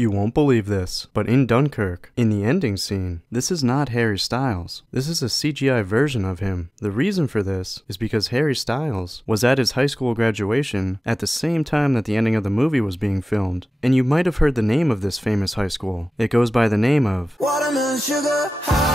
You won't believe this, but in Dunkirk, in the ending scene, this is not Harry Styles. This is a CGI version of him. The reason for this is because Harry Styles was at his high school graduation at the same time that the ending of the movie was being filmed. And you might have heard the name of this famous high school. It goes by the name of Watermelon sugar high.